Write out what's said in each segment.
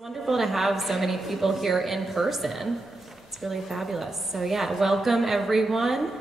Wonderful to have so many people here in person. It's really fabulous. So yeah, welcome everyone.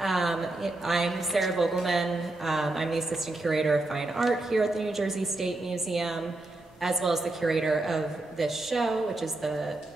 Um, I'm Sarah Vogelman. Um, I'm the Assistant Curator of Fine Art here at the New Jersey State Museum, as well as the curator of this show, which is the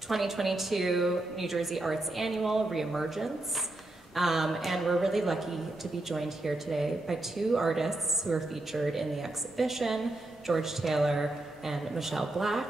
2022 New Jersey Arts Annual Reemergence. Um, and we're really lucky to be joined here today by two artists who are featured in the exhibition, George Taylor and Mashell Black.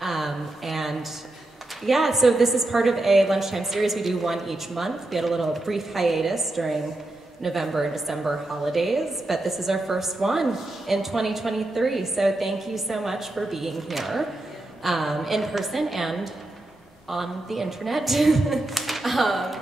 Um, and yeah, so this is part of a lunchtime series. We do one each month. We had a little brief hiatus during November and December holidays, but this is our first one in 2023. So thank you so much for being here um, in person and on the internet. um,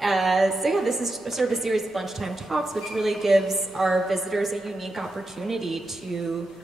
uh, so yeah, this is sort of a series of lunchtime talks, which really gives our visitors a unique opportunity to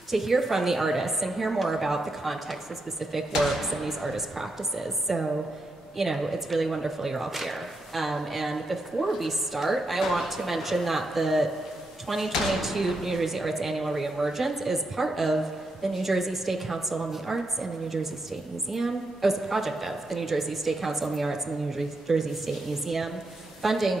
to hear from the artists and hear more about the context of specific works and these artist practices. So, you know, it's really wonderful you're all here. Um, and before we start, I want to mention that the 2022 New Jersey Arts Annual Reemergence is part of the New Jersey State Council on the Arts and the New Jersey State Museum. It was a project of the New Jersey State Council on the Arts and the New Jersey State Museum. Funding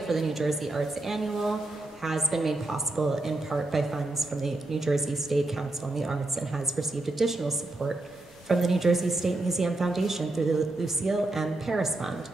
for the New Jersey Arts Annual has been made possible in part by funds from the New Jersey State Council on the Arts and has received additional support from the New Jersey State Museum Foundation through the Lucille M. Paris Fund.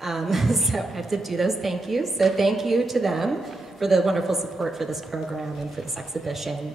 Um, so I have to do those thank yous. So thank you to them for the wonderful support for this program and for this exhibition.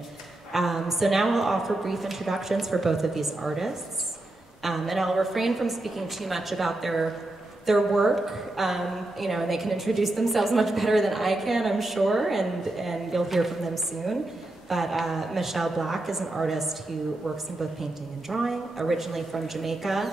Um, so now we'll offer brief introductions for both of these artists. Um, and I'll refrain from speaking too much about their their work, um, you know, and they can introduce themselves much better than I can, I'm sure, and, and you'll hear from them soon. But uh, Mashell Black is an artist who works in both painting and drawing. Originally from Jamaica,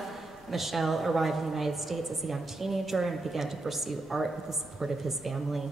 Mashell arrived in the United States as a young teenager and began to pursue art with the support of his family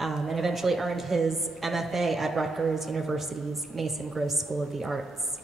um, and eventually earned his MFA at Rutgers University's Mason Gross School of the Arts.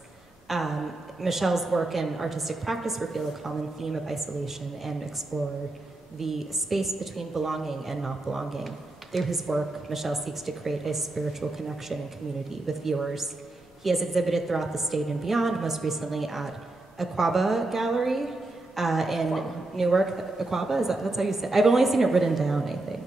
Um, Mashell's work and artistic practice reveal a common theme of isolation and explore the space between belonging and not belonging. Through his work, Mashell seeks to create a spiritual connection and community with viewers. He has exhibited throughout the state and beyond, most recently at Akwaaba Gallery uh, in Newark. Akwaaba, is that, that's how you say it? I've only seen it written down, I think.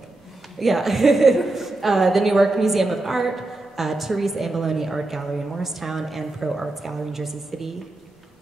Yeah. uh, the Newark Museum of Art, uh, Therese A. Maloney Art Gallery in Morristown, and Pro Arts Gallery in Jersey City.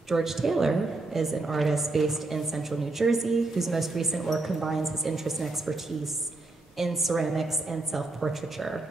George Taylor is an artist based in central New Jersey, whose most recent work combines his interest and expertise in ceramics and self-portraiture.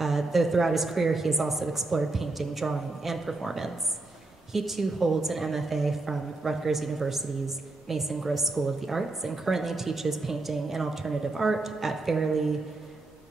Uh, though throughout his career, he has also explored painting, drawing, and performance. He too holds an MFA from Rutgers University's Mason Gross School of the Arts and currently teaches painting and alternative art at Fairleigh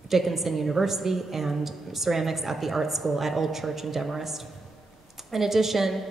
Dickinson University and ceramics at the art school at Old Church in Demarest. In addition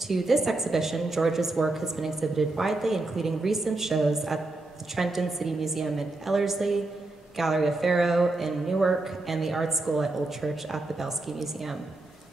to this exhibition, George's work has been exhibited widely, including recent shows at the Trenton City Museum in Ellarslie, Gallery Aferro in Newark, and the art school at Old Church at the Belskie Museum.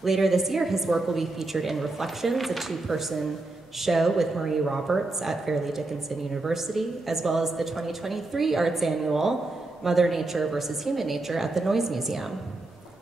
Later this year, his work will be featured in Reflections, a two-person show with Marie Roberts at Fairleigh Dickinson University, as well as the 2023 Arts Annual, Mother Nature versus Human Nature at the Noyes Museum.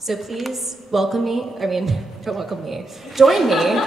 So please welcome me, I mean, don't welcome me, join me.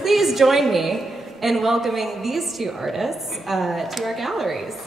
please join me in welcoming these two artists uh, to our galleries.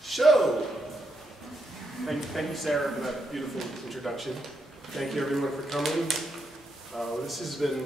show. Thank, thank you, Sarah, for that beautiful introduction. Thank you, everyone, for coming. Uh, this has been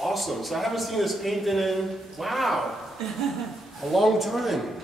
awesome. So I haven't seen this painting in, wow, a long time.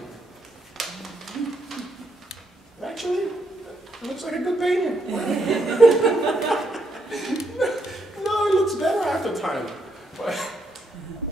Actually, it looks like a good painting. no, it looks better after time. But,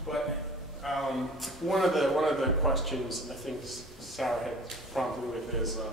but um, one of the one of the questions I think Sarah had prompted with is uh,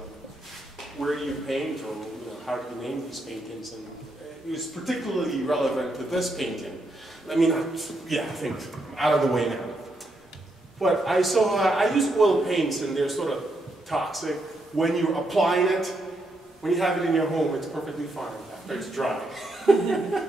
where do you paint or you know, how do you name these paintings? And it was particularly relevant to this painting. I mean, yeah, I think out of the way now. But I saw, uh, I use oil paints and they're sort of toxic. When you're applying it, when you have it in your home, it's perfectly fine after it's dry.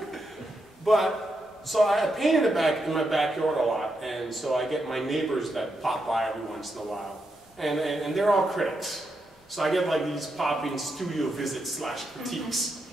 but so I paint in the back in my backyard a lot, and so I get my neighbors that pop by every once in a while, and and, and they're all critics. So I get like these popping studio visits slash critiques,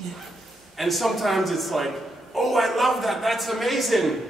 and sometimes it's like, oh, I love that, that's amazing,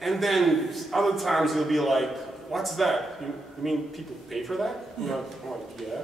and then other times you'll be like, what's that? You, you mean people pay for that? You know, I'm like, yeah.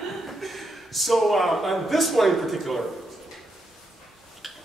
so uh, this one in particular.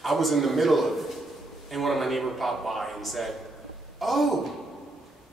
I was in the middle of it, and one of my neighbors popped by and said, Oh,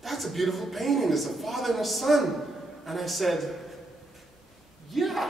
that's a beautiful painting. It's a father and a son. And I said, Yeah,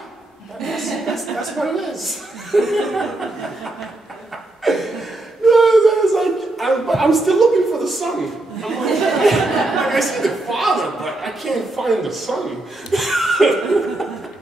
that's, that's, that's what it is. I'm, but I'm still looking for the son. Like, like, I see the father, but I can't find the son.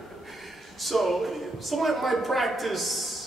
so, so my, my practice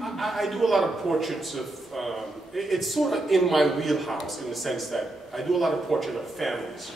I, I, do a lot of portraits of, um, it, it's sort of in my wheelhouse in the sense that I do a lot of portraits of families.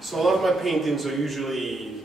So a lot of my paintings are usually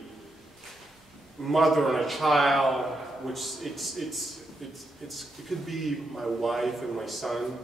mother and a child, which it's, it's, it's, it's, it could be my wife and my son,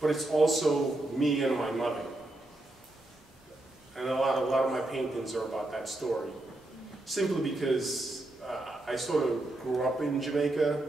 but it's also me and my mother. And a lot, a lot of my paintings are about that story. Simply because uh, I sort of grew up in Jamaica,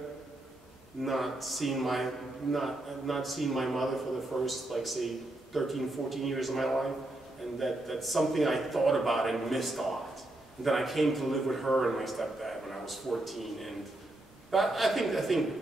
not seeing my not not seeing my mother for the first like say 13 14 years of my life and that that's something I thought about and missed a lot and then I came to live with her and my stepdad when I was 14 and that, I think I think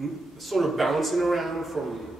mm, sort of bouncing around from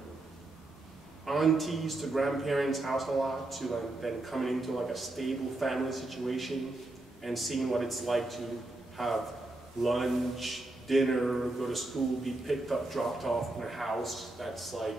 aunties to grandparents house a lot to like, then coming into like a stable family situation and seeing what it's like to have lunch dinner, go to school, be picked up, dropped off in a house that's like,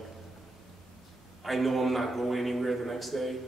I know I'm not going anywhere the next day.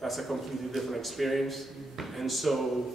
That's a completely different experience. And so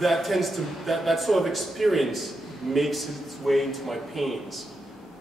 that tends to, that, that sort of experience makes its way into my pains.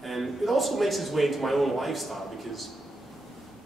And it also makes its way into my own lifestyle because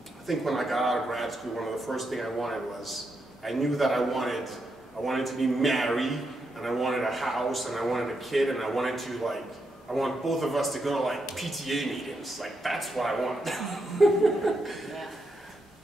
I think when I got out of grad school, one of the first things I wanted was, I knew that I wanted, I wanted to be married, and I wanted a house, and I wanted a kid, and I wanted to like, I want both of us to go to like PTA meetings. Like that's what I want. yeah.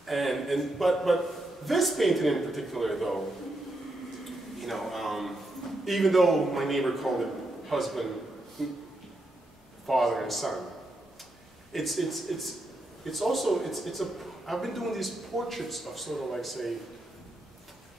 And and but but this painting in particular though, you know, um, even though my neighbor called it husband, father, and son, it's it's it's it's also it's it's a I've been doing these portraits of sort of like say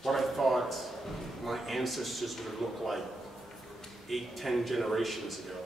what I thought my ancestors would look like eight, ten generations ago.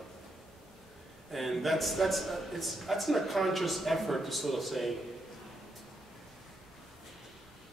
And that's, that's, it's, that's in a conscious effort to sort of say,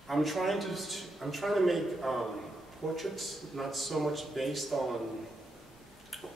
I'm trying to, I'm trying to make um, portraits not so much based on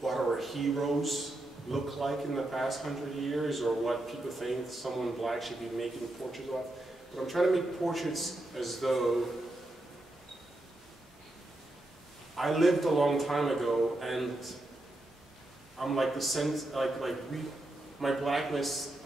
what our heroes look like in the past hundred years or what people think someone black should be making portraits of, but I'm trying to make portraits as though I lived a long time ago, and I'm like the sense, like like we, my blackness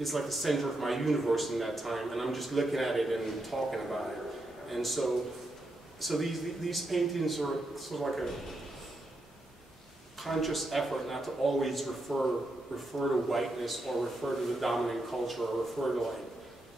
is like the center of my universe in that time, and I'm just looking at it and talking about it, and so, so these these paintings are sort of like a conscious effort not to always refer refer to whiteness or refer to the dominant culture or refer to like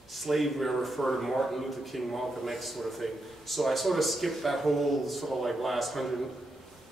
slavery or refer to Martin Luther King, Malcolm X sort of thing. So I sort of skipped that whole sort of like last hundred,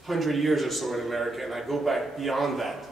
hundred years or so in America, and I go back beyond that,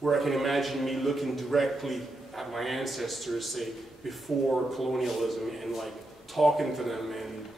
where I can imagine me looking directly my ancestors, say, before colonialism, and like talking to them and,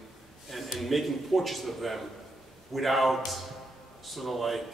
and, and making portraits of them without sort of like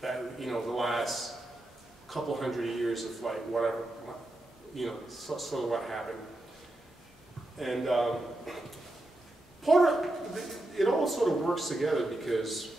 that, you know, the last couple hundred years of like whatever, you know, sort of what happened. And um, part of, it all sort of works together because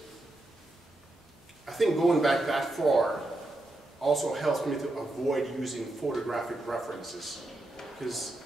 I think going back that far also helps me to avoid using photographic references. Because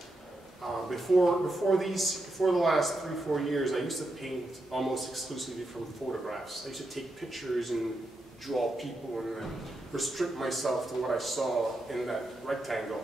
uh, before, before, these, before the last three, four years, I used to paint almost exclusively from photographs. I used to take pictures and draw people and restrict myself to what I saw in that rectangle.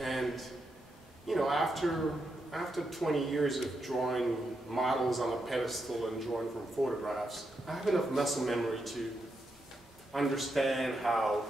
And, you know, after after 20 years of drawing models on a pedestal and drawing from photographs, I have enough muscle memory to understand how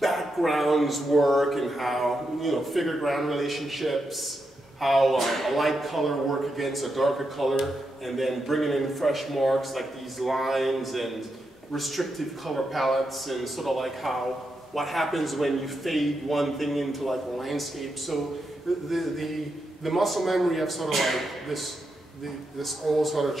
backgrounds work and how, you know, figure ground relationships, how uh, a light color work against a darker color, and then bringing in fresh marks like these lines and restrictive color palettes and sort of like how, what happens when you fade one thing into like a landscape. So the, the, the, the muscle memory of sort of like this, the, this old sort of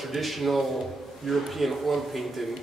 traditional European oil painting,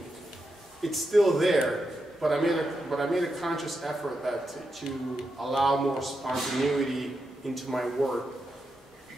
it's still there, but I made a, but I made a conscious effort that to, to allow more spontaneity into my work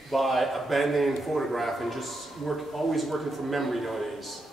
by abandoning photograph and just work, always working from memory nowadays.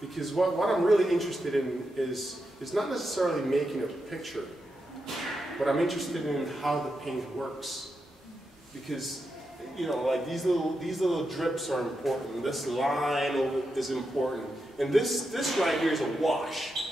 Because what, what I'm really interested in is, is not necessarily making a picture, but I'm interested in how the paint works. Because, you know, like these little, these little drips are important. This line is important. And this, this right here is a wash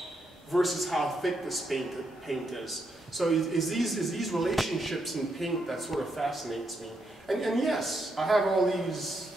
versus how thick this paint, paint is. So is, these, is these relationships in paint that sort of fascinates me. And, and yes, I have all these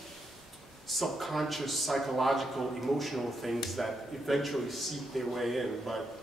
subconscious, psychological, emotional things that eventually seep their way in. But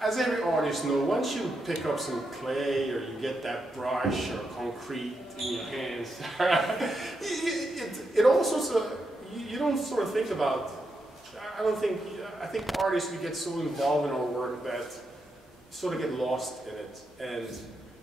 as every artist knows, once you pick up some clay or you get that brush or concrete in your hands, it, it, it also, so, you, you don't sort of think about I don't think, I think artists, we get so involved in our work that sort of get lost in it. And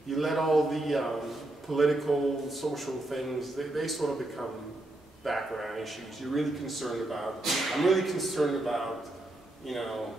you let all the um, political, social things, they, they sort of become background issues. You're really concerned about, I'm really concerned about, you know,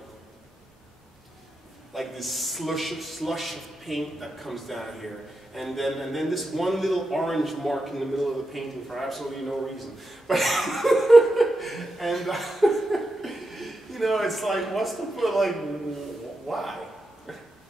like this slush of, slush of paint that comes down here. And then, and then this one little orange mark in the middle of the painting for absolutely no reason. But and uh, know, it's like, what's the point? Like, why?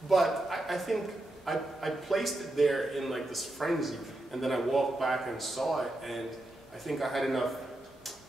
But I, I think I, I placed it there in like this frenzy, and then I walked back and saw it, and I think I had enough,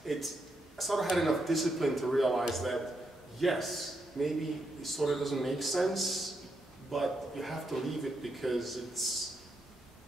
it's, I sort of had enough discipline to realize that, yes, maybe it sort of doesn't make sense, but you have to leave it because it's,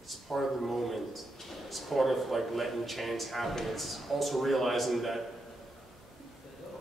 it's part of the moment. It's part of like letting chance happen. It's also realizing that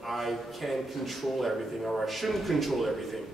I can't control everything or I shouldn't control everything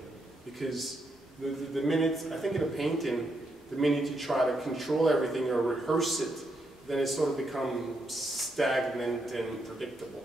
because the, the, the, minute, I think in a painting, the minute you try to control everything or rehearse it, then it sort of becomes stagnant and predictable.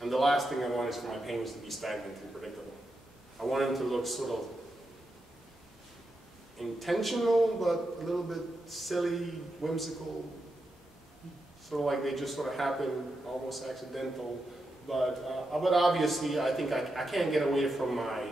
And the last thing I want is for my paintings to be stagnant and predictable. I want them to look sort of intentional, but a little bit silly, whimsical, sort of like they just sort of happen, almost accidental, but, uh, but obviously, I think I, I can't get away from my,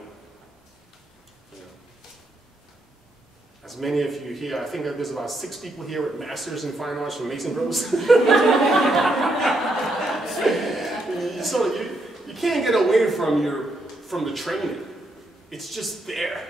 you know, as many of you here, I think that there's about six people here with masters in fine arts from Mason Gross so you, you can't get away from your, from the training. It's just there.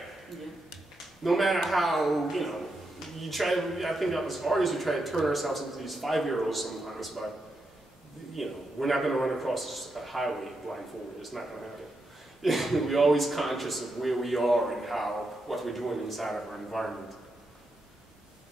No matter how, you know, you try, I think as artists, we try to turn ourselves into these five-year-olds sometimes, but you know, we're not going to run across a highway blindfolded. It's not going to happen. we're always conscious of where we are and how, what we're doing inside of our environment.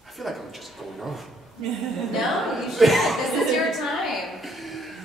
I feel like I'm just going on. no, you should. This is your time.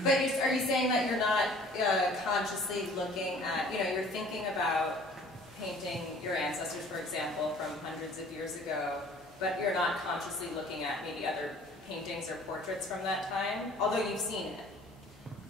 But are you saying that you're not uh, consciously looking at, you know, you're thinking about painting your ancestors, for example, from hundreds of years ago, but you're not consciously looking at maybe other paintings or portraits from that time, although you've seen it.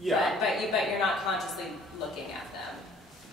Yeah. But, but you but you're not consciously looking at them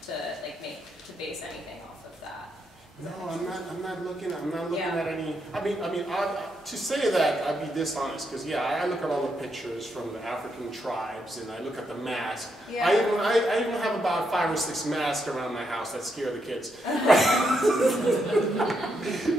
to like make to base anything that. No, I'm not. I'm not looking. I'm not looking yeah. at any. I mean, I mean, I, to say that I'd be dishonest because yeah, I look at all the pictures from the African tribes and I look at the mask. Yeah. I even I, I even have about five or six masks around my house that scare the kids.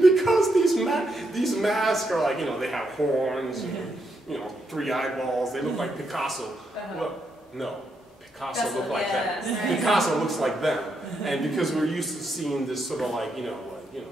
because these ma these masks are like you know they have horns, and, you know, three eyeballs. They look like Picasso. Uh -huh. Well, no. Picasso looked like that. Right. Picasso looks like them. And because we're used to seeing this sort of like, you know, like, you know,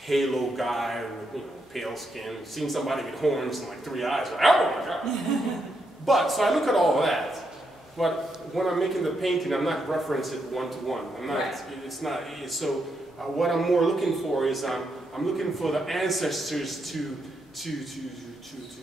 halo guy with, you know, pale skin, seeing somebody with horns and like three eyes, like, oh my God. but, so I look at all of that. But when I'm making the painting, I'm not referencing it one to one. I'm not, right. it's not, it's, so uh, what I'm more looking for is um, I'm looking for the ancestors to, to, to, to, to,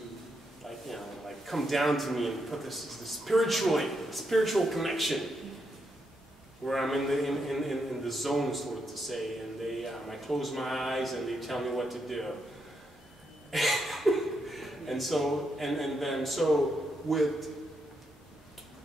like, you know, like come down to me and put this, this spiritually, spiritual connection where I'm in the, in, in, in the zone, sort of to say, and they, um, I close my eyes and they tell me what to do. and so, and, and then, so with,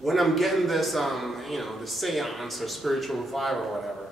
when I'm getting this, um, you know, the seance or spiritual revival or whatever,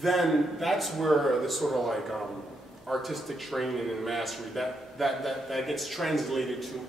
then that's where the sort of like um, artistic training and mastery, that, that, that, that gets translated to,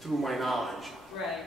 through my knowledge. Right.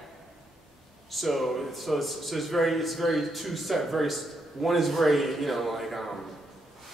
So, so it's, so it's very, it's very two set, very, one is very, you know, like, um,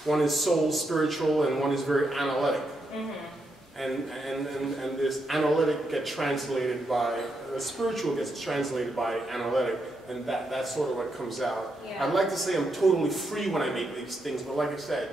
one is soul spiritual and one is very analytic. Mm-hmm. And, and, and, and this analytic gets translated by, the spiritual gets translated by analytic, and that, that's sort of what comes out. Yeah. I'd like to say I'm totally free when I make these things, but like I said,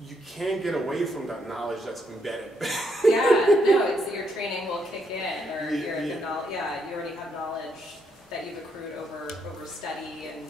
you can't get away from that knowledge that's embedded. yeah, no, it's your training will kick in, or Yeah, your yeah. the knowl- yeah, you already have knowledge that you've accrued over over study and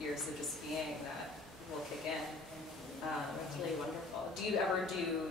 years of just being that will kick in. Um, it's really wonderful. Do you ever do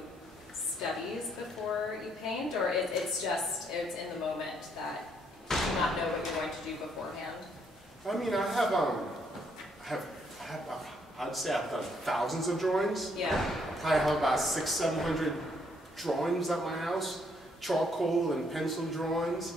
studies before you paint, or it, it's just it's in the moment that you do not know what you're going to do beforehand? I mean, I have, um, I have, I have, I'd say I've done thousands of drawings. Yeah, I probably have about six, seven hundred drawings at my house, charcoal and pencil drawings.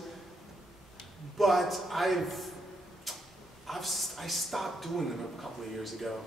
But I've, I've, I stopped doing them a couple of years ago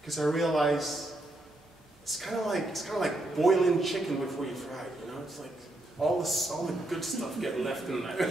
because I realized it's kind of like it's kind of like boiling chicken before you fry it. You know, it's like all the solid good stuff get left in there.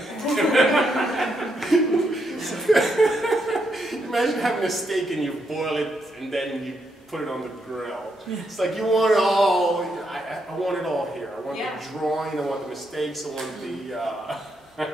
Imagine having a steak and you boil it and then you put it on the grill. It's like you want it all. I, I- I want it all here. I want Yeah. the drawing. I want the mistakes. I want the uh,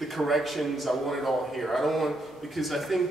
the corrections. I want it all here. I don't want because I think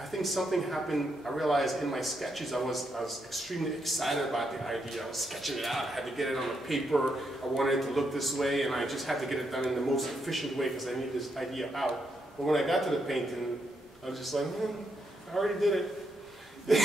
I think something happened. I realized in my sketches I was I was extremely excited about the idea. I was sketching it out. I had to get it on the paper. I wanted it to look this way, and I just had to get it done in the most efficient way because I need this idea out. But when I got to the painting, I was just like, hmm, I already did it. yeah,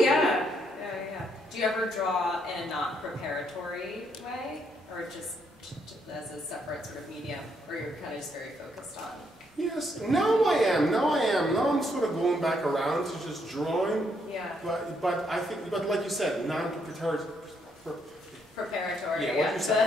yeah, yeah. Do you ever draw in a not preparatory way, or just as a separate sort of medium, or you're kind of just very focused on? Yes, now I am. Now I am. Now I'm sort of going back around to just drawing. Yeah, But but I think but like you said, non-preparatory. preparatory. Yeah, what you said.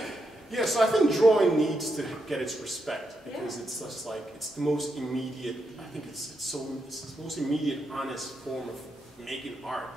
Yeah, so I think drawing needs to get its respect because it's just like it's the most immediate. I think it's it's so it's the most immediate, honest form of making art.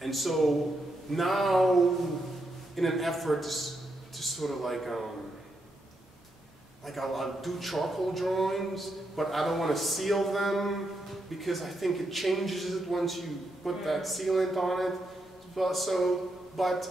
And so now, in an effort to, to sort of like um, like I'll, I'll do charcoal drawings, but I don't want to seal them because I think it changes it once you put that sealant on it. But so, but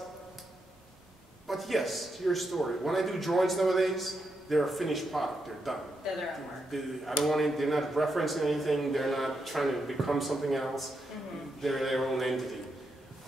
but yes, to your story. When I do drawings nowadays, they're a finished product. They're done. They're their own work. They- I don't want it. They're not referencing anything. They're not trying to become something else. Mhm. They're their own entity.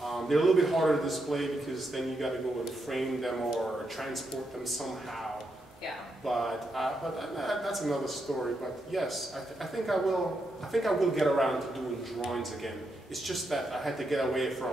Um, they're a little bit harder to display because then you got to go and frame them or transport them somehow. Yeah. But uh, but uh, that's another story. But yes, I, th- I think I will. I think I will get around to doing drawings again. It's just that I had to get away from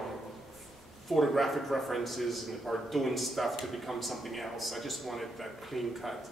photographic references and, or doing stuff to become something else. I just wanted that clean cut.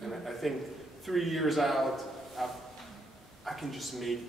And I, I think three years out, I, I can just make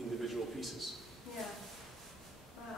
individual pieces. Yeah. Wow.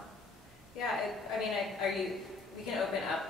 Yeah, it, I mean, I, are you, we can open up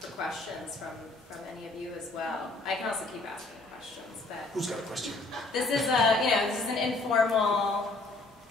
for questions from, from any of you as well. I can also keep asking questions, but Who's got a question? this is a, you know, this is an informal,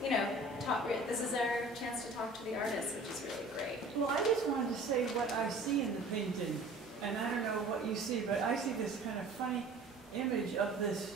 you know, talk, this is our chance to talk to the artist, which is really great. Well, I just wanted to say what I see in the painting, and I don't know what you see, but I see this kind of funny image of this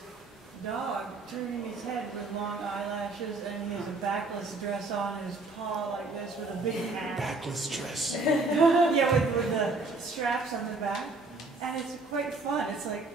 dog turning his head with long eyelashes, and he has a backless dress on, and his paw like this with a big hat. Backless dress. Yeah, with, with the straps on the back, and it's quite fun. It's like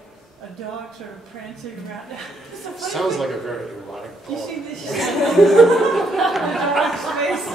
a dog sort of prancing around. It's a funny Sounds thing. like a very erotic You dog. see this? the dog's face.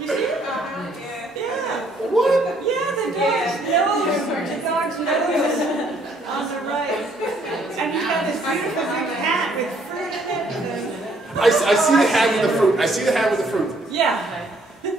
You see it? Uh-huh, yeah. yeah. What? Yeah, the dog's nose, the dog's nose on the right. I, s- I see the hat with the fruit. I see the hat with the fruit. Yeah.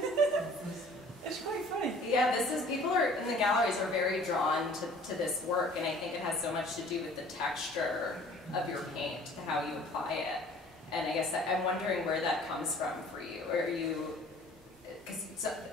It's quite funny. Yeah, this is, people are, in the galleries are very drawn to, to this work, and I think it has so much to do with the texture of your paint, how you apply it. and I guess I- I'm wondering where that comes from for you. Or are you, because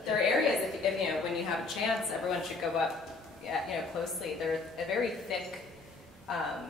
there are areas, if, if, you know, when you have a chance, everyone should go up, yeah, you know, closely. They're a very thick, um,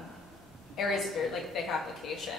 areas for like thick application.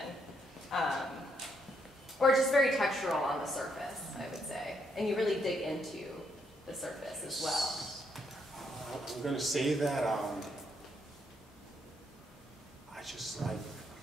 Um, or just very textural on the surface, I would say. And you really dig into the surface as well. Uh, I'm gonna say that, um, I just like,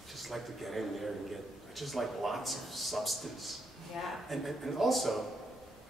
just like to get in there and get, I just like lots of substance. Yeah. And, and, and also,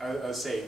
I, I say,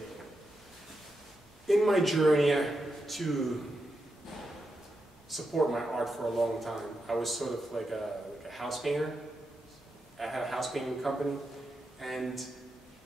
in my journey to support my art for a long time, I was sort of like a, like a house painter. I had a house painting company, and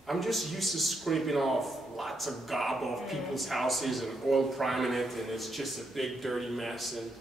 I'm just used to scraping off lots of gob off people's houses and oil priming it, and it's just a big dirty mess. And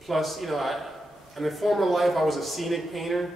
plus, you know, I, in a former life, I was a scenic painter,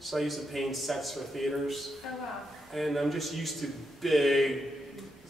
so I used to paint sets for theaters, Oh, wow. and I'm just used to big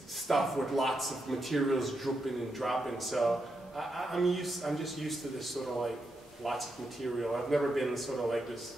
stuff with lots of materials drooping and dropping. So I, I'm used. I'm just used to this sort of like lots of material. I've never been sort of like this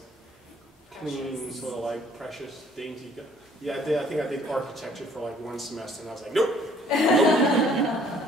clean, sort of like precious, dainty. guy. Yeah, I did. I think I did architecture for like one semester, and I was like, nope, nope,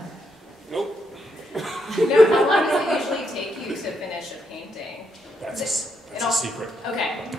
nope. No, how long does it usually take you to finish a painting? That's a, that's a secret. Okay.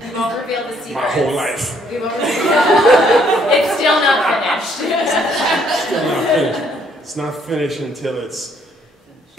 We won't reveal the secrets. My whole life. We won't reveal. it's still not finished. Still not finished. It's not finished until it's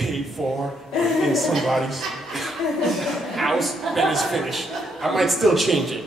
paid for in somebody's house, then it's finished. I might still change it.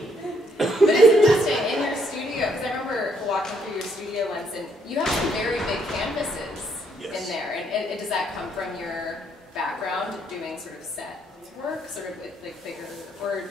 but it's interesting in your studio because I remember walking through your studio once, and you have some very big canvases Yes. in there. And, and, and does that come from your background doing sort of set work, sort of with like bigger or?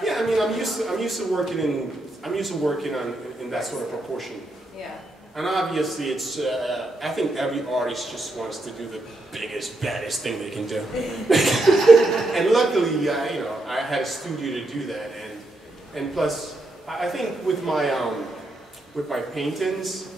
I Yeah, I mean, I'm used to, I'm used to working in, I'm used to working on, in that sort of proportion. Yeah. And obviously, it's, uh, I think every artist just wants to do the biggest, baddest thing they can do. and luckily, uh, you know, I had a studio to do that. And, and plus, I I think with my, um, with my paintings,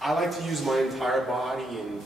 I like to use my entire body and,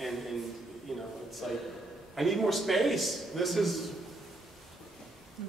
and, and, you know, it's like, I need more space. This is,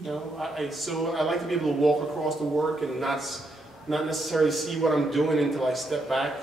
you know, I, I, so I like to be able to walk across the work and not, not necessarily see what I'm doing until I step back,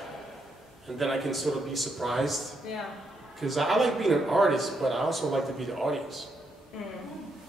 and then I can sort of be surprised. Yeah. Because I, like being an artist, but I also like to be the audience. Mm.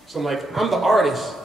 So I'm like, I'm the artist,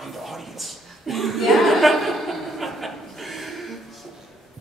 I'm the audience. Yeah.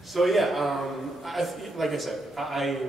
So yeah, um, I, like I said, I, I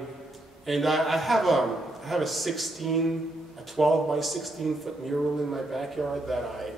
and I, I have um, I have a 16, a 12 by 16 foot mural in my backyard that I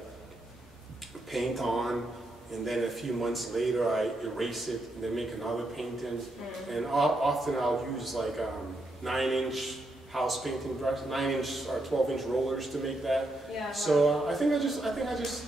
paint on, and then a few months later I erase it and then make another painting. Mm. And o- often I'll use like um, nine inch house painting brush, nine inch or 12 inch rollers to make that. Yeah. So uh, I think I just, I think I just,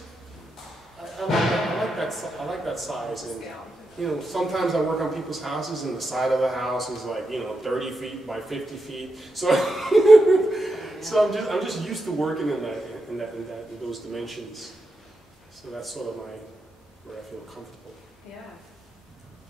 I, I like that, I like that, I like that size. And you know, sometimes I work on people's houses, and the side of the house is like, you know, 30 feet by 50 feet. So, so I'm just, I'm just used to working in that, in that, in that, in those dimensions. So that's sort of my, where I feel comfortable. Yeah.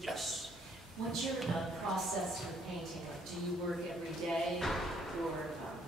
Yes. What's your uh, process for painting? Like, do you work every day or um,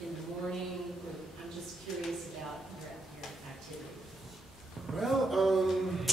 in the morning? Or I'm just curious about your, your activity. Well, um,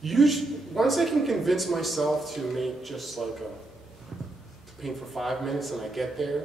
usually, once I can convince myself to make just like a, to paint for five minutes and I get there,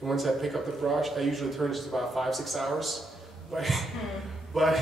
and once I pick up the brush, that usually turns to about five, six hours. But, but,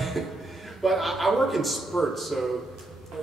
but I, I work in spurts, so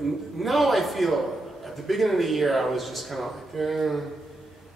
now I feel, at the beginning of the year, I was just kind of like, eh.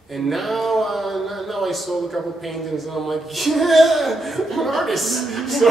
And now, uh, now- I sold a couple paintings, and I'm like, yeah, I'm an artist. So,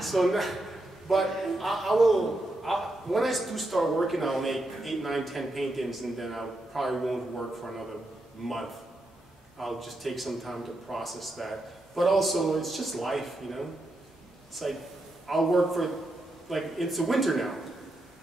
so now, but I, I will, I, when I do start working, I'll make eight, nine, ten paintings, and then I probably won't work for another month. I'll just take some time to process that. But also, it's just life, you know? It's like, I'll work for, like, it's winter now,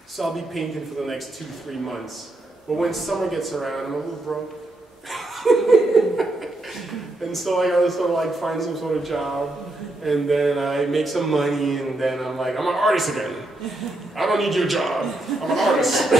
so I'll be painting for the next two, three months. But when summer gets around, I'm a little broke. and so I gotta sort of like find some sort of job, and then I make some money, and then I'm like, I'm an artist again. I don't need your job. I'm an artist.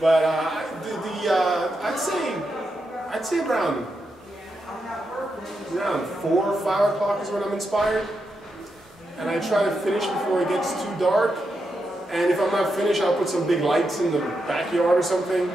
but uh, the, the uh, I'd say, I'd say around around four or five o'clock is when I'm inspired. And I try to finish before it gets too dark. And if I'm not finished, I'll put some big lights in the backyard or something.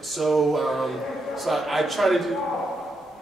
So, um, so I, I try to do.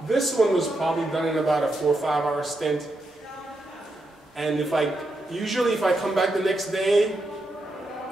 This one was probably done in about a four or five hour stint. And if I usually if I come back the next day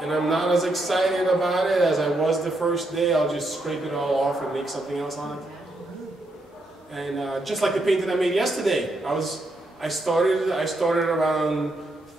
and I'm not as excited about it as I was the first day, I'll just scrape it all off and make something else on it. And uh, just like the painting I made yesterday, I was I started I started around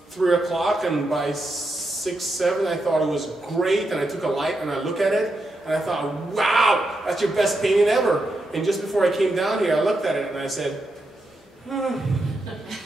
three o'clock, and by six seven I thought it was great, and I took a light and I look at it, and I thought, wow, that's your best painting ever. And just before I came down here, I looked at it and I said. Hmm.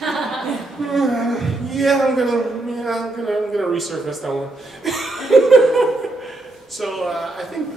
yeah, I'm gonna, yeah, I'm gonna, I'm gonna resurface that one. so uh, I think,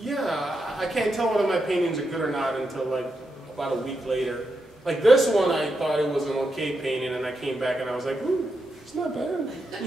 yeah, I can't tell whether my paintings are good or not until like about a week later. Like this one, I thought it was an okay painting, and I came back and I was like, ooh, it's not bad.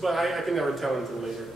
but I, I can never tell until later.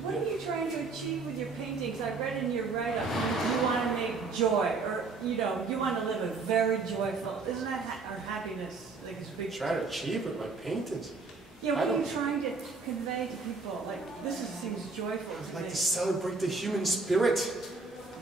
What are you trying to achieve with your paintings? I read in your write-up, you want to make joy, or, you know, you want to live a very joyful, isn't that ha- our happiness, like it's big? Try to achieve with my paintings. Yeah, what are you trying to convey to people? Like, this is, seems joyful I'd like me. to celebrate the human spirit.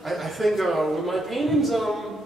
I, I think uh, with my paintings, um,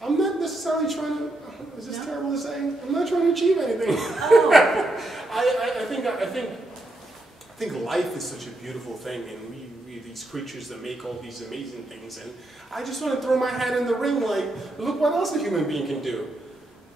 I'm not necessarily trying to. Is this No? terrible to say? I'm not trying to achieve anything. Oh, I, I, I think I think I think life is such a beautiful thing, and we we these creatures that make all these amazing things, and I just want to throw my hat in the ring. Like, look what else a human being can do.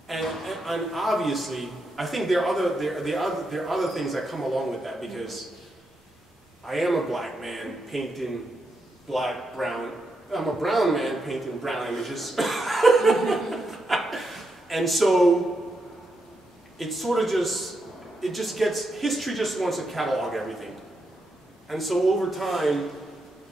And, and, and obviously, I think there are other there, there are there are other things that come along with that because I am a black man painting black brown. I'm a brown man painting brown images. and so it sort of just it just gets history just wants to catalog everything and so over time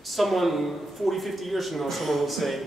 someone 40 50 years from now someone will say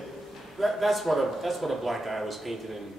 that, that's what a that's what a black guy was painting in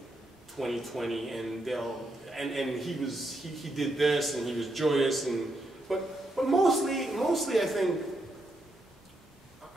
2020 and they'll and, and he was he, he did this and he was joyous and but but mostly mostly i think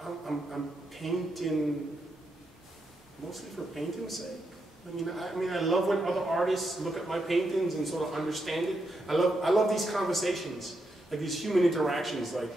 i'm, I'm, I'm painting mostly for painting's sake I mean, I, I mean, I love when other artists look at my paintings and sort of understand it. I love, I love these conversations, like these human interactions. Like,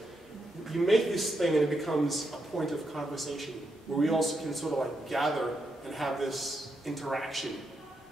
you make this thing and it becomes a point of conversation where we also can sort of like gather and have this interaction.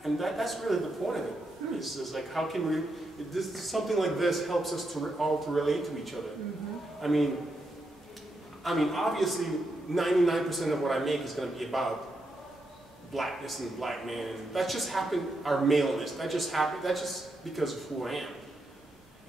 And that, that's really the point of it. it. Is, is like, how can we, this, something like this helps us to all to relate to each other. Mm-hmm. I mean, I mean, obviously, 99% of what I make is going to be about blackness and black. And that just happened, our maleness. That just happened, that's just because of who I am.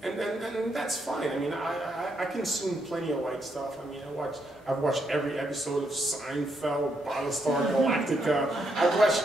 And, and, and that's fine. I mean, I, I, I consume plenty of white stuff. I mean, I watch, I've watched every episode of Seinfeld, Battlestar Galactica. I've watched,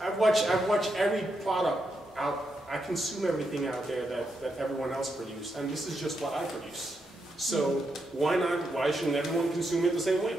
I've watched, I've watched every product out. I consume everything out there that, that everyone else produced. And this is just what I produce. So why not, why shouldn't everyone consume it the same way?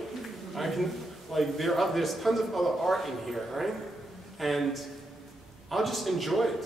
I can, like there are there's tons of other art in here, right? And I'll just enjoy it.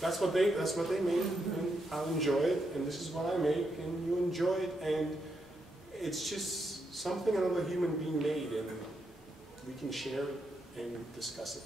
That's what they that's what they made, and I'll enjoy it. And this is what I make, and you enjoy it. And it's just something another human being made, and we can share it and discuss it.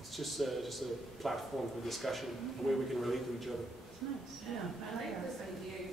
It's just a, just a platform for discussion, a way we can relate to each other. it's nice, Yeah, yeah. I like this idea you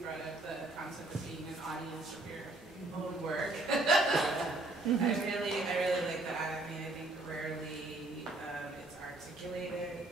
brought up, the concept of being an audience of your own work. I really, I really like that. I mean, I think rarely um, it's articulated,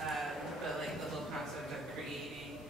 um, but like the whole concept of creating.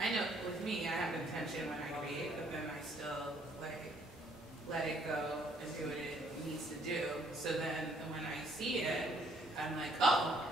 I know with me, I have intention when I create, but then I still like let it go and do what it needs to do. So then when I see it, I'm like, oh,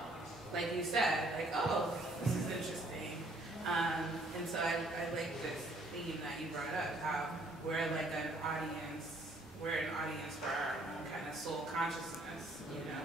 like you said, like, oh, this is interesting. Um, so I, I like this theme that you brought up, how we're like an audience, we're an audience for our own kind of soul consciousness, you know?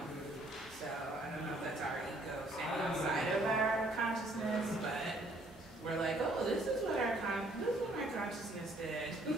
So I don't know if that's our ego standing um, outside of our consciousness, but we're like, oh, this is what our con, this is what our consciousness did.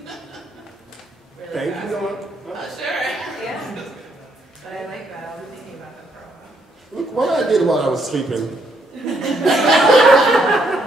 really Thank you, fascinating. Noah. Oh, sure. Yeah. But I like that. I'll be thinking about that for a while. Look what I did while I was sleeping.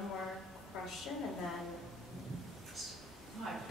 one more question and then.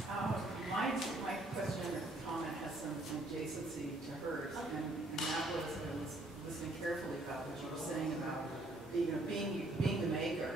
Uh, my, my question or comment has some adjacency to hers, okay. and, and that was, I was listening carefully about what you were saying about you know, being, being the maker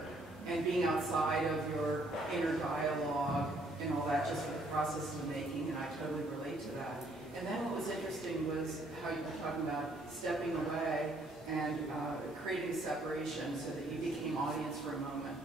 and being outside of your inner dialogue and all that just for the process of making, and I totally relate to that. And then what was interesting was how you were talking about stepping away and uh, creating separation so that you became audience for a moment.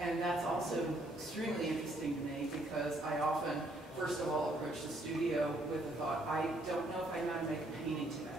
And that's also extremely interesting to me because I often, first of all, approach the studio with the thought, I don't know if I know how to make a painting today.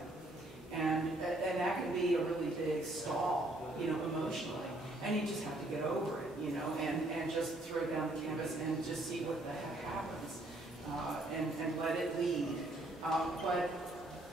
And, and that can be a really big stall, you know, emotionally. And you just have to get over it, you know, and, and just throw it down the canvas and just see what the heck happens. Uh, and, and let it lead. Um, but,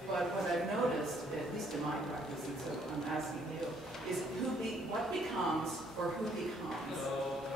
but what I've noticed, at least in my practice, and so I'm asking you, is who be, what becomes or who becomes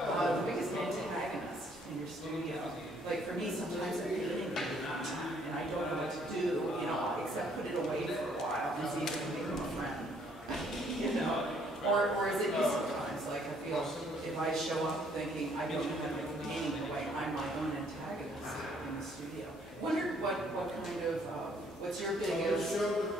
uh, the biggest antagonist in your studio. Like for me, sometimes I'm feeling and I don't know what to do, you know, except put it away for a while and see if it can become a friend. You know, or, or is it you sometimes, like I feel if I show up thinking I don't make a painting away, I'm my own antagonist in the studio. Wonder what, what kind of, uh, what's your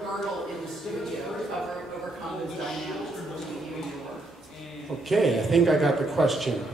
hurdle in the studio to over, overcome dynamics between you and your work? Okay, I think I got the question.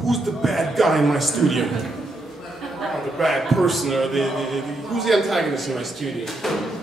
Who's the bad guy in my studio? Or the bad person, or the, the, the who's the antagonist in my studio?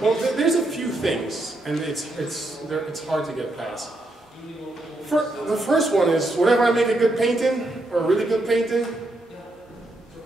Well, th- there's a few things, and it's it's it's hard to get past. For, the first one is whenever I make a good painting or a really good painting,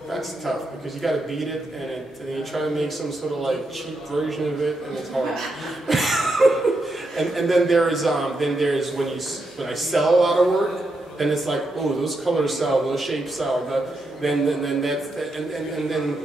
that's tough because you got to beat it, and, it, and then you try to make some sort of like cheap version of it, and it's hard. and, and then there is um, then there is when you when I sell a lot of work, then it's like oh those colors sell, those shapes sell, but then then, then that's and, and, and then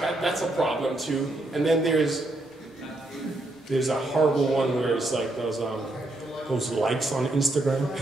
that, that's a problem too. And then there's there's a horrible one where it's like those um those likes on Instagram.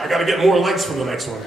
I got to get more likes for the next one.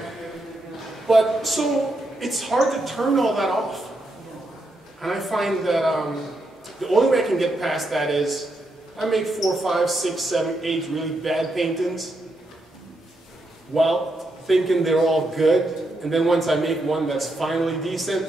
But so it's hard to turn all that off. And I find that um, the only way I can get past that is I make four, five, six, seven, eight really bad paintings while thinking they're all good. And then once I make one that's finally decent,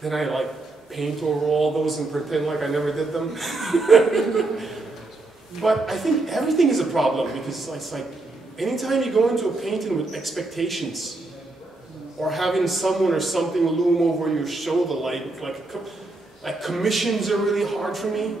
then I like paint over all those and pretend like I never did them. but I think everything is a problem because it's like anytime you go into a painting with expectations, or having someone or something loom over your shoulder, like like like commissions are really hard for me.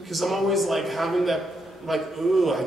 Because I'm always like having that like oh I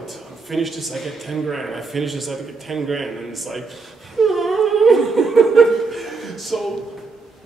finish this I get ten grand. I finish this I get ten grand. And it's like so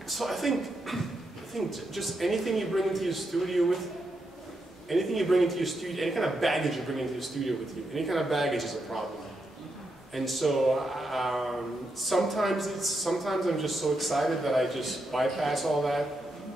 so I think I think just anything you bring into your studio with anything you bring into your studio any kind of baggage you bring into your studio with you any kind of baggage is a problem. And so um, sometimes it's sometimes I'm just so excited that I just bypass all that,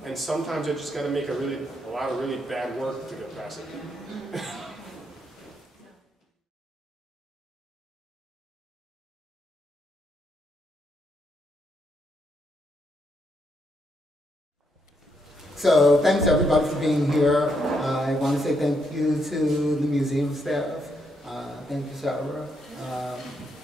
and sometimes I just got to make a really a lot of really bad work to get past it. So thanks everybody for being here. Uh, I want to say thank you to the museum staff. Uh, thank you, Sarah. Um,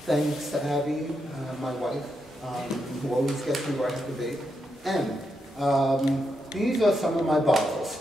thanks to Abby, uh, my wife, um, who always gets me where I have to be. And um, these are some of my bottles.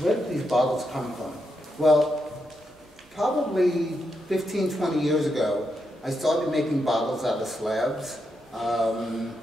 Where did these bottles come from? Well, probably 15, 20 years ago, I started making bottles out of slabs. Um,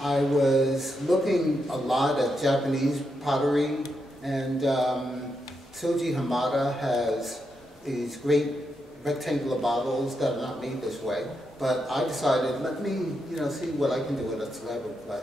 I was looking a lot at Japanese pottery, and um, Shoji Hamada has these great rectangular bottles that are not made this way. But I decided, let me, you know, see what I can do with a of clay.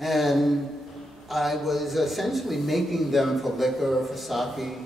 And I was essentially making them for liquor, for sake,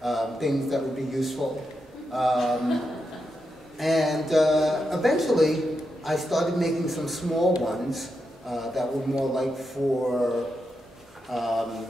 um, things that would be useful. Um, and uh, eventually, I started making some small ones uh, that were more like for um,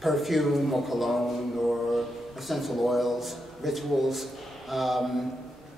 perfume or cologne or essential oils, rituals. Um,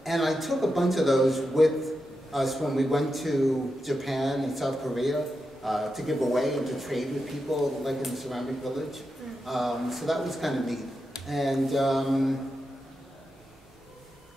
and I took a bunch of those with us when we went to Japan and South Korea uh, to give away and to trade with people, like in the ceramic village. Um, so that was kind of neat. And um,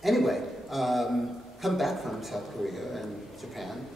anyway, um, come back from South Korea and Japan.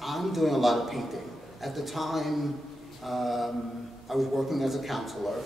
I'm doing a lot of painting. At the time, um, I was working as a counselor,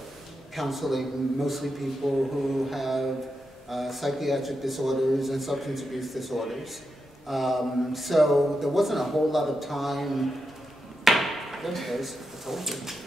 counseling mostly people who have uh, psychiatric disorders and substance abuse disorders. Um, so there wasn't a whole lot of time,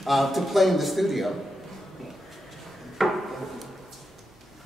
uh, to play in the studio.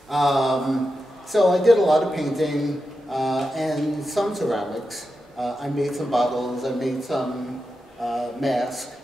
Um, so I did a lot of painting uh, and some ceramics. Uh, I made some bottles, I made some uh, masks,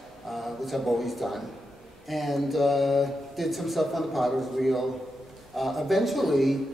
which I've always done, and did some stuff on the potter's wheel. Eventually,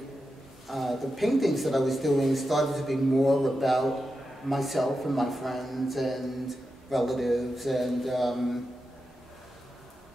uh, the paintings that I was doing started to be more about myself and my friends and relatives, and um,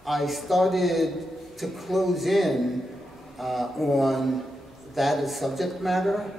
I started to close in uh, on that as subject matter.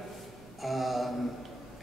Um,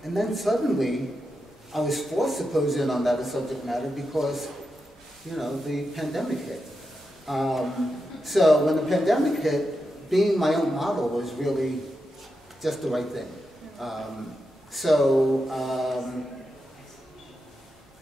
and then suddenly, I was forced to close in on that as subject matter because, you know, the pandemic hit. Um, so when the pandemic hit, being my own model was really just the right thing. Um, so um,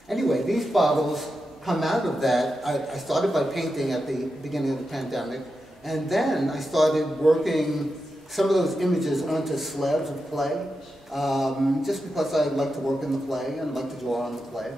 anyway, these bottles come out of that. I, I started by painting at the beginning of the pandemic, and then I started working some of those images onto slabs of clay, um, just because I like to work in the clay and like to draw on the clay.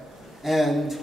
And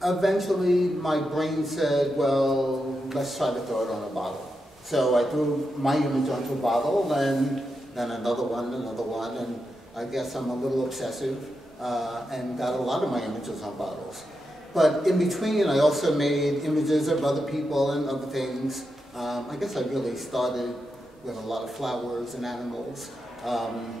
eventually my brain said, well, let's try to throw it on a bottle. So I threw my image onto a bottle and then another one, another one, and I guess I'm a little obsessive uh, and got a lot of my images on bottles. But in between, I also made images of other people and other things. Um, I guess I really started with a lot of flowers and animals. Um,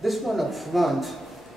this one up front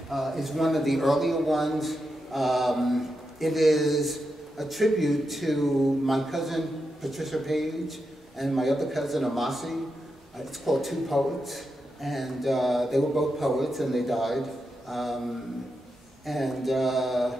uh, is one of the earlier ones. Um, it is a tribute to my cousin Patricia Page and my other cousin Amasi. It's called Two Poets, and uh, they were both poets and they died. Um, and uh,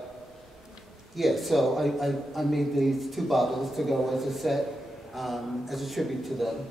yeah, so I, I, I made these two bottles to go as a set, um, as a tribute to them.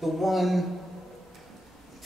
The one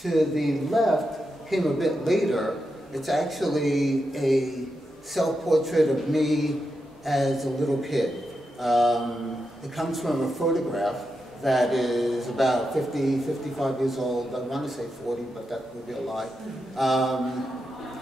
to the left came a bit later. It's actually a self-portrait of me as a little kid. Um, it comes from a photograph that is about 50, 55 years old. I want to say 40, but that would be a lie. Um,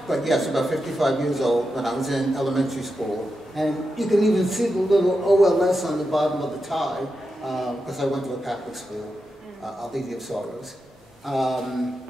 but yes, about 55 years old when I was in elementary school. And you can even see the little OLS on the bottom of the tie, because um, I went to a Catholic school, uh, Our Lady of Sorrows. Um,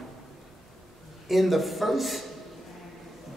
in the first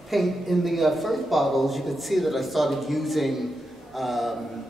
paint, in the uh, first bottles, you could see that I started using um,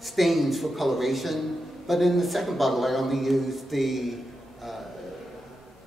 stains for coloration, but in the second bottle, I only used the uh,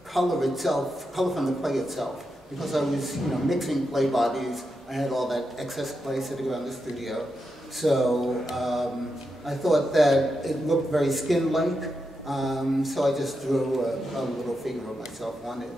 color itself, color from the clay itself because I was, you know, mixing clay bodies. I had all that excess clay sitting around the studio. So um, I thought that it looked very skin-like, um, so I just drew a, a, little figure of myself on it.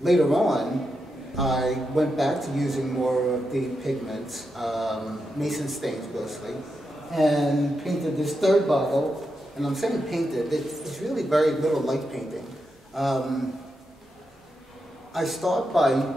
Later on, I went back to using more of the pigments, um, mason stains mostly, and painted this third bottle. And I'm saying painted, it's, really very little light painting. Um, I start by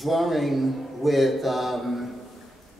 drawing with um,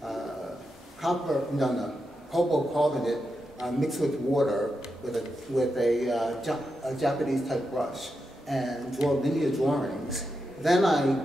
uh, copper, no, no, cobalt carbonate uh, mixed with water with a, with a, uh, a, Japanese type brush and draw linear drawings. Then I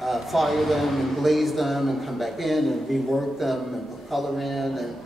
uh, fire them and glaze them and come back in and rework them and put color in and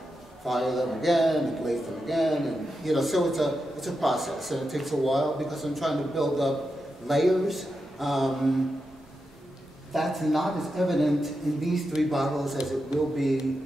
fire them again and glaze them again. And, you know, so it's a, it's a process and it takes a while because I'm trying to build up layers um, that's not as evident in these three bottles as it will be,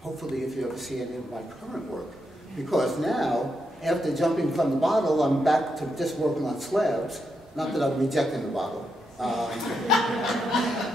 hopefully, if you ever see any of my current work. Because now, after jumping from the bottle, I'm back to just working on slabs. Not that I'm rejecting the bottle. Um,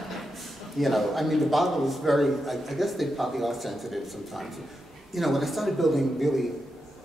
you know, I mean, the bottle is very, I, I, guess they probably are sensitive sometimes. You know, when I started building really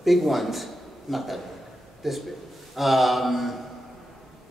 big ones, not that big, this big, um,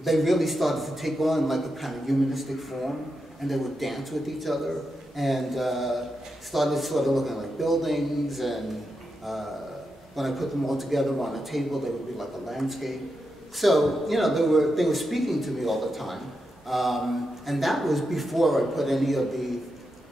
they really started to take on like a kind of humanistic form, and they would dance with each other, and uh, started sort of looking like buildings, and uh, when I put them all together on a table, they would be like a landscape. So, you know, they were, they were speaking to me all the time. Um, and that was before I put any of the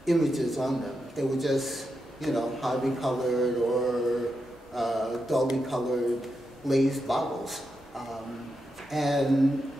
images on them. They were just, you know, highly colored or uh, dully colored glazed bottles. Um, and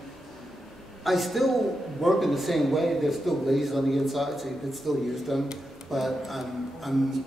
I still work in the same way. They're still glazed on the inside, so you can still use them. But I'm, I'm,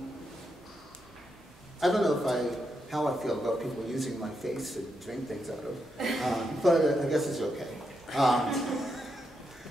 I don't know if I, how I feel about people using my face to drink things out of. Um, but I guess it's okay. Um,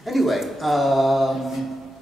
anyway, um,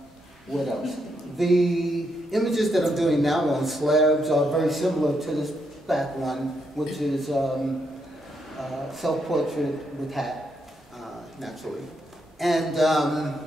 what else? The images that I'm doing now on slabs are very similar to this back one, which is um, uh, self-portrait with hat, uh, naturally. And um,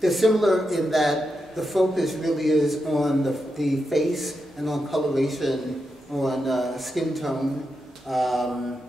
they're similar in that the focus really is on the, the face and on coloration, on uh, skin tone. Um,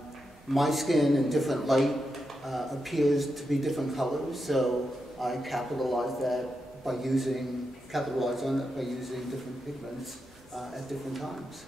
my skin in different light uh, appears to be different colors, so I capitalize that by using, capitalize on that by using different pigments uh, at different times.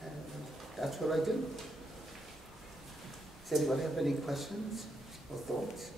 And that's what I do. Does anybody have any questions or thoughts?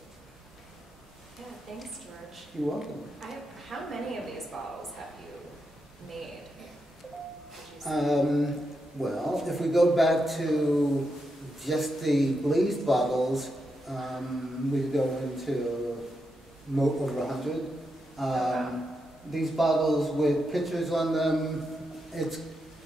Yeah, thanks, George. You're welcome. I, how many of these bottles have you made? You? Um, well, if we go back to just the glazed bottles, um, we go into over a hundred. Um, these bottles with pictures on them, it's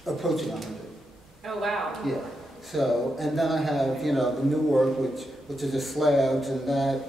approaching a hundred. oh, wow. Yeah. So, and then I have, you know, the new work, which, which is the slabs, and that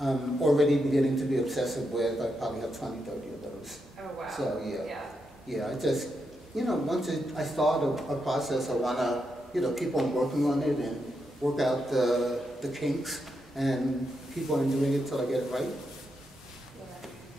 I'm already beginning to be obsessive with. I probably have 20, 30 of those. Oh, wow. So, yeah. Yeah. Yeah, I just, you know, once it, I start a, a process, I wanna, you know, keep on working on it and work out the, the kinks and keep on doing it till I get it right.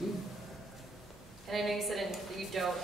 Yeah. And I know you said in- you don't,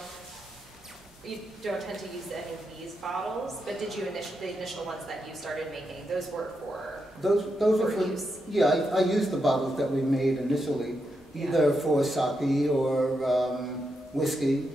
you don't tend to use any of these bottles, but did you initial, the initial ones that you started making, those were for, Those, those are for use? yeah, I, I used the bottles that we made initially, either for sake or, um, whiskey,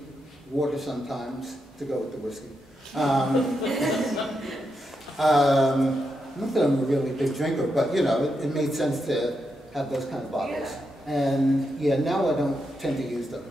water sometimes to go with the whiskey. Um, um, not that I'm a really big drinker, but you know, it, it made sense to have those kind of bottles. And yeah, now I don't tend to use them.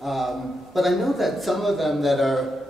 Um, but I know that some of them that are,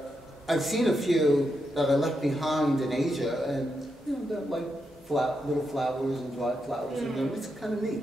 I've seen a few that are left behind in Asia, and you know, they're like fla- little flowers and dried flowers in them. It's kind of neat.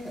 Yeah.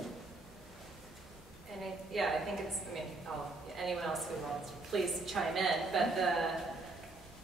And I, yeah, I think it's, I mean, I'll, anyone else who wants, please chime in, but the,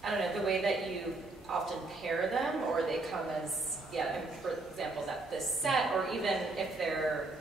I don't know, the way that you often pair them, or they come as, yeah, for example, that this set, or even if they're,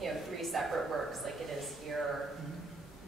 you know, three separate works like it is here,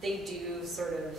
they do sort of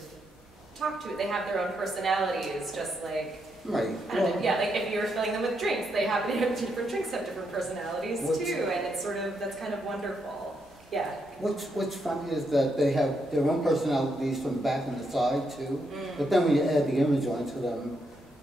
talk to it, they have their own personalities, just like, Right. I know, Well, yeah, like if you're filling them with drinks, they have, they have different drinks have different personalities too, and it's sort of, that's kind of wonderful, yeah. What's, what's funny is that they have their own personalities from the back and the side too, Mm. but then when you add the image onto them,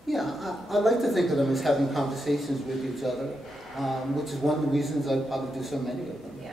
yeah, I, I like to think of them as having conversations with each other, um, which is one of the reasons I probably do so many of them. Yeah.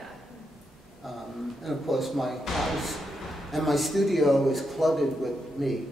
Um, and of course, my house and my studio is cluttered with me,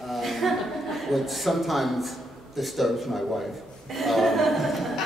um, which sometimes disturbs my wife. Um,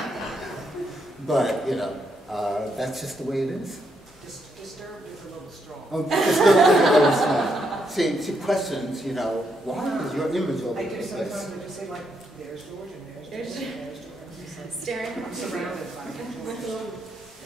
but, you know, uh, that's just the way it is. Dis- Disturbed is a little strong. Oh, disturbed is very small. She, she questions, you know, why is your image over I the do place? sometimes, I just say like, there's George and there's George and there's George. It's like, Staring. I'm surrounded by George.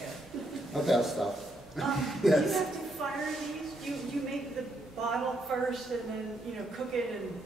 Yeah. Okay, I'll stop. Um, Do you Yes. have to fire these? Do you, do you make the bottle first and then, you know, cook it and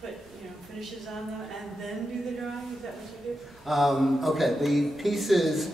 put, you know, finishes on them and then do the drawing? Is that what you do? Um, okay, the pieces,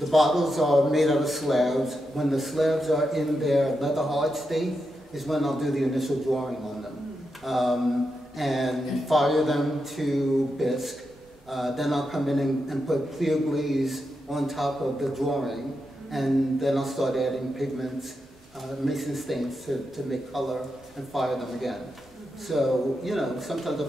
the bottles are made out of slabs. When the slabs are in their leather hard state is when I'll do the initial drawing on them. Um, and fire them to bisque. Uh, then I'll come in and, and put clear glaze on top of the drawing. And then I'll start adding pigments, uh, mason stains to, to make color and fire them again. So, you know, sometimes I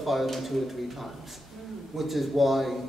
fire them two or three times, which is why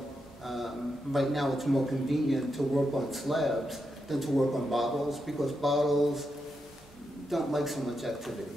um, right now it's more convenient to work on slabs than to work on bottles because bottles don't like so much activity.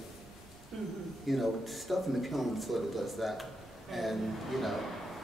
Mm-hmm. You know, stuff in the kiln sort of does that. Mm-hmm. And, you know,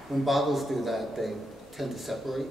when bottles do that, they tend to separate,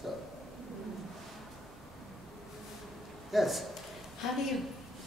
so. Mm-hmm. Yes, How do you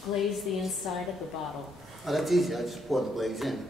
glaze the inside of the bottle? oh, that's easy, I just pour the glaze in.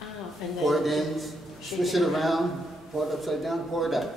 Oh, and Pour it in, swish it around, pour it upside down, pour it out.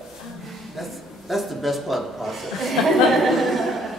That's, that's the best part of the process.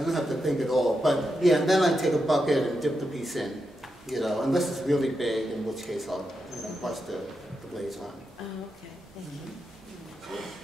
I don't have to think at all, but yeah, and then I take a bucket and dip the piece in, you know, unless it's really big, in which case I'll, you know, bust the, the blades on. Oh, okay, thank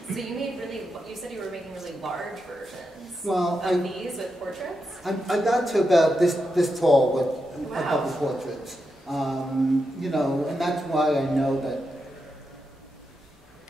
you. So you made really, you said you were making really large versions Well, of I, these with portraits? I, I got to about this, this tall with a couple portraits. Um, you know, and that's why I know that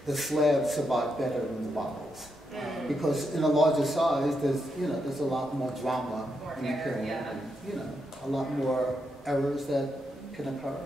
the slabs survive better than the bottles. Because in a larger size, there's, you know, there's a lot more drama More in the error, kiln, yeah. and, You know, a lot more errors that can occur,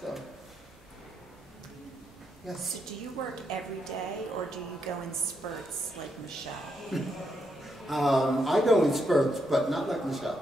so. Yes, So do you work every day or do you go in spurts like Mashell? um, I go in spurts, but not like Mashell.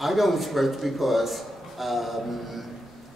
I go in spurts because, um,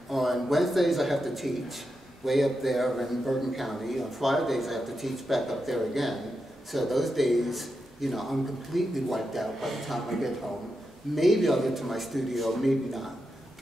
on Wednesdays I have to teach way up there in Bergen County. On Fridays I have to teach back up there again. So those days, you know, I'm completely wiped out by the time I get home. Maybe I'll get to my studio, maybe not.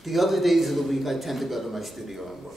The other days of the week I tend to go to my studio and work.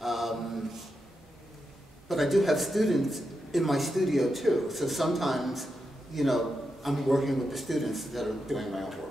Um, but I do have students in my studio too. So sometimes, you know, I'm working with the students that are doing my own work.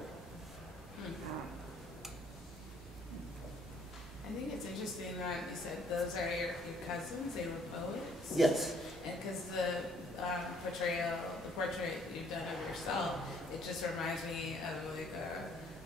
I think it's interesting that you said those are your, your cousins, they were poets? Yes. And because the um, portrayal, the portrait you've done of yourself, it just reminds me of like uh,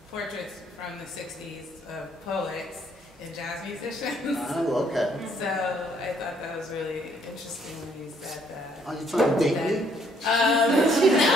portraits from the '60s of poets and jazz musicians. Oh, okay. So I thought that was really interesting when you said that. Are you trying to date me? Um, no,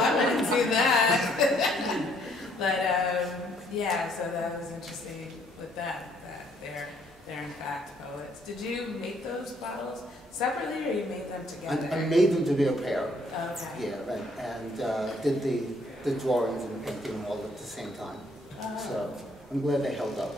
I wouldn't do that. but um, yeah, so that was interesting with that, that they're they're in fact poets. Did you make those bottles separately, or you made them together? I, I made them to be a pair. Okay. Yeah, and, and uh, did the, the drawings and painting all at the same time. Oh, So I'm glad they held up.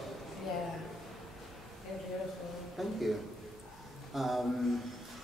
yeah. They're beautiful. Thank you. Um,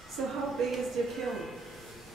So how big is your kiln?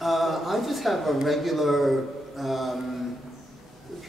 uh, I just have a regular, um,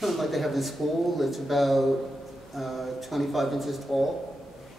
kind of like they have in school. It's about uh, 25 inches tall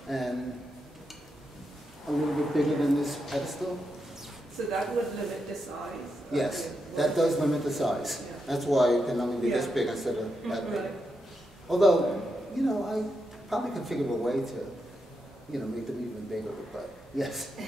and a little bit bigger than this pedestal. So that would limit the size? Yes, your that does limit the size. Yeah. That's why it can only be this big instead of that big. Right. Although, you know, I probably could figure a way to, you know, make them even bigger, but yes.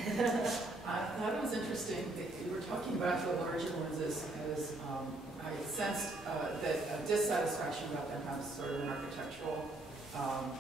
I thought it was interesting that you were talking about the larger ones as, as, um, I sensed, uh, that a dissatisfaction about them having sort of an architectural, um,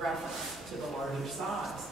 reference to the larger size.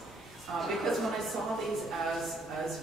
Uh, because when I saw these as, as,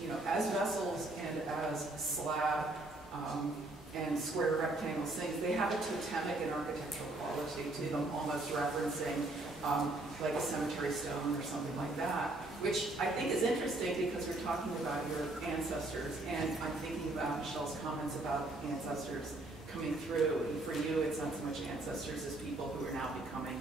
you know, as vessels and as slab, um, and square rectangle things, they have a totemic and architectural quality to them, almost referencing, um, like a cemetery stone or something like that, which I think is interesting because we're talking about your ancestors, and I'm thinking about Mashell's comments about ancestors coming through. And for you, it's not so much ancestors as people who are now becoming,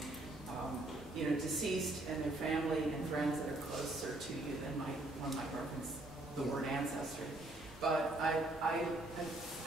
um, you know, deceased and their family and friends that are closer to you than my, one might reference the word ancestry. But I, I,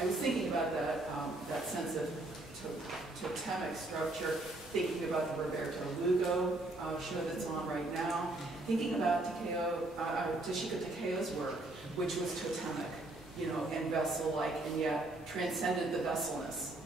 I was thinking about that, um, that sense of to- totemic structure, thinking about the Roberto Lugo uh, show that's on right now, thinking about Takaezu, uh, uh, Toshiko Takaezu's work, which was totemic, you know, and vessel-like, and yet transcended the vesselness,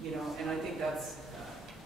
you know, and I think that's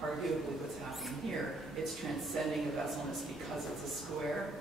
arguably what's happening here. It's transcending a vesselness because it's a square,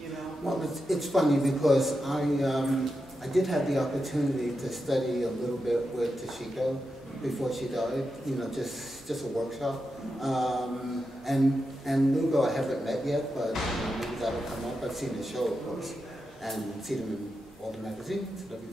you know? Well, it's, it's funny because I, um, I did have the opportunity to study a little bit with Toshiko before she died, you know, just, just a workshop. Um, and, and Lugo I haven't met yet, but you know, maybe that'll come up. I've seen the show, of course, and seen him in all the magazines every.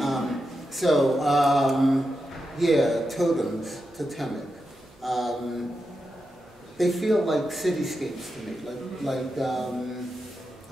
Um, so, um, yeah, totems, totemic. Um, they feel like cityscapes to me, like, like, um,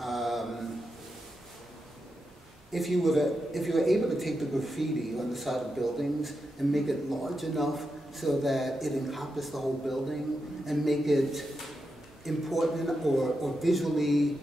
um, if you were to, if you were able to take the graffiti on the side of buildings and make it large enough so that it encompassed the whole building and make it important or, or visually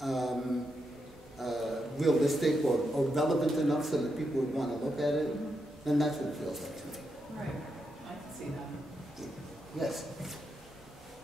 um, uh, realistic or, or relevant enough so that people would want to look at it, then that's what it feels like to me. Right, I can see that. Yes.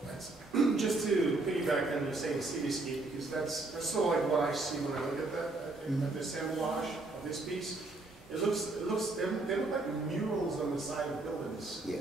That's- Just to piggyback on you saying cityscape, because that's, that's sort of like what I see when I look at that, at- at the assemblage of this piece. It looks, it looks, they they look like murals on the side of buildings. Yeah,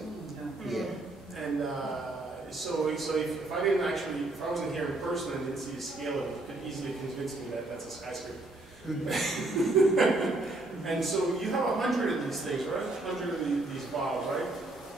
Yeah. yeah. And uh, so, so if, if I didn't actually, if I wasn't here in person and didn't see the scale of it, you could easily convince me that that's a skyscraper. And so you have a hundred of these things, right? A hundred of the- these bottles, right?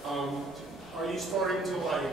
Um, Are you starting to like,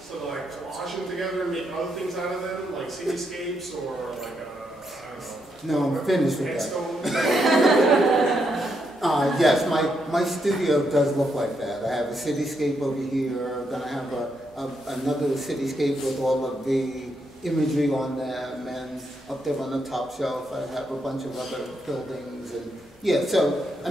sort of like collage them together and make other things out of them, like cityscapes or like, uh, I don't know. No, I'm finished with that. Uh, yes, my, my studio does look like that. I have a cityscape over here, then I have a, a, another cityscape with all of the imagery on them, and up there on the top shelf, I have a bunch of other buildings, and, yeah, so, I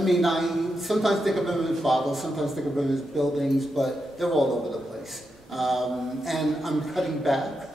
mean, I sometimes think of them as bottles, sometimes think of them as buildings, but they're all over the place. Um, and I'm cutting back,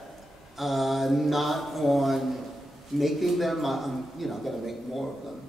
uh, not on making them, I- I'm, you know, gonna make more of them,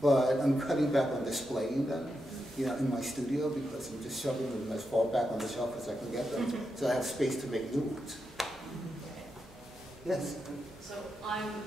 but I'm cutting back on displaying them, you know, in my studio because I'm just shoving them as far back on the shelf as I can get them, so I have space to make new ones. Yes? So I'm,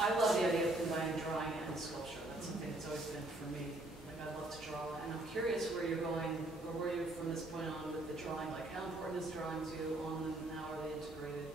I love the idea of combining drawing and sculpture. Something that's always been for me. Like I love to draw, and I'm curious where you're going, or where you from this point on with the drawing. Like how important is drawing to you on them, how are they integrated?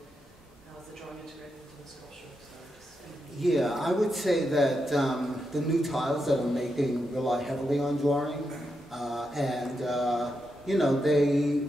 How is the drawing integrated into the sculpture? So Yeah, I would say that um, the new tiles that I'm making rely heavily on drawing, uh, and, uh, you know, they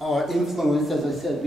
are influenced, as I said,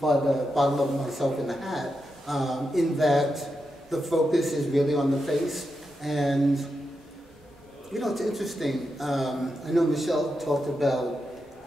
by the bottle of myself in the hat, um, in that the focus is really on the face, and, you know, it's interesting, um, I know Mashell talked about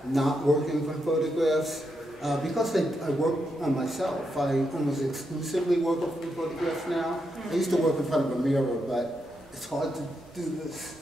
not working from photographs, uh, because I, I work on myself, I almost exclusively work from photographs now. I used to work in front of a mirror, but it's hard to do this.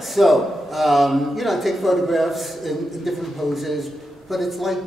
so, um, you know, I take photographs in, in different poses, but it's like,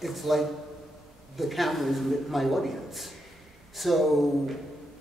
it's like the camera is my audience. So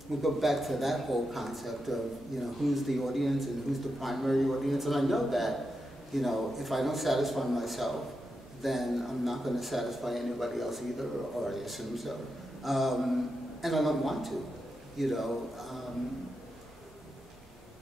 we go back to that whole concept of, you know, who's the audience and who's the primary audience. And I know that, you know, if I don't satisfy myself, then I'm not going to satisfy anybody else either, or I assume so. Um, and I don't want to, you know. Um,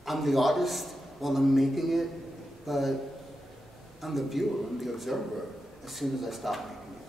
I'm the artist while I'm making it, but I'm the viewer, I'm the observer as soon as I stop making it.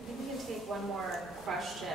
I think we can take one more question.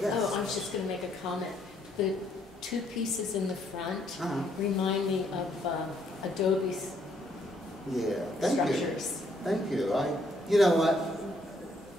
Yes. Oh, I was just gonna make a comment. The two pieces in the front Uh-huh. remind me of um, Adobe's Yeah, thank you. Thank you. I, you know what?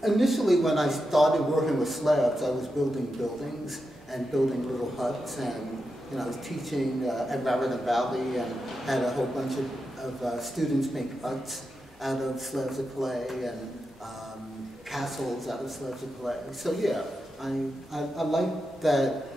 Initially, when I started working with slabs, I was building buildings and building little huts, and you know, I was teaching uh, at Raritan Valley and had a whole bunch of, of uh, students make huts out of slabs of clay and um, castles out of slabs of clay. So yeah, I I, I like that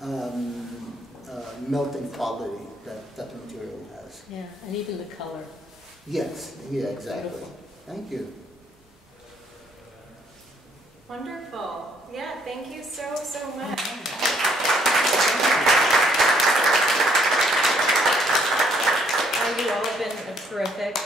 um, uh, melting quality that, that the material has. Yeah, and even the color. Yes, yeah, exactly. Beautiful. Thank you. Wonderful. Yeah, thank you so, so much. Well, you all have been a terrific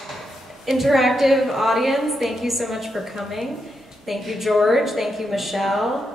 interactive audience. Thank you so much for coming. Thank you, George. Thank you, Mashell.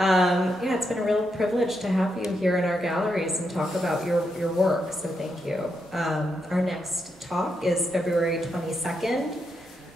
Um, yeah, it's been a real privilege to have you here in our galleries and talk about your, your work, so thank you. Um, our next talk is February 22nd,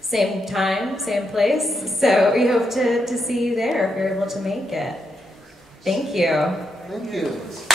same time, same place, so we hope to, to see you there if you're able to make it. Thank you. Thank you.